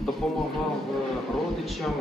допомагав е, родичам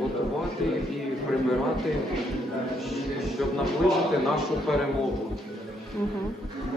готувати і прибирати, щоб наблизити нашу перемогу.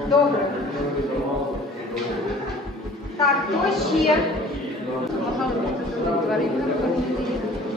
Добре. Так, хто ще?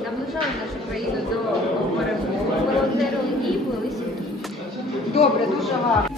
наближали нашу країну до перемоги, волонтерили і плели сім'ї. Добре, дуже гарно.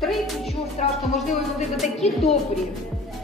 Три нічого страшного, можливо, вони такі добрі,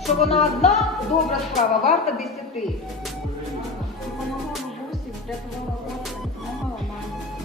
що вона одна добра справа варта десяти.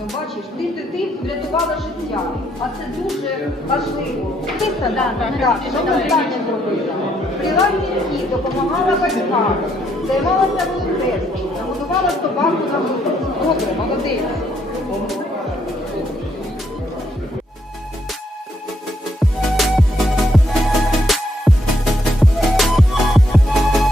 Ну бачиш, ти, ти, ти врятувала життя, а це дуже важливо. Ти це да, так, що останнє зробила? Прила сім'ї, допомагала батькам, займалася волонтерством, нагодувала собаку на вулиці. Добре, молодець.